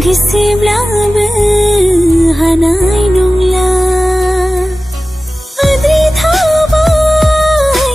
gisiblabe hanai nungla adri thabai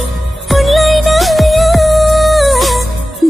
unlai naya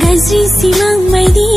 gaji simang à. mai di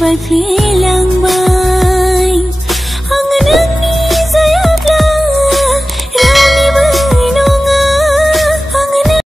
bai phelang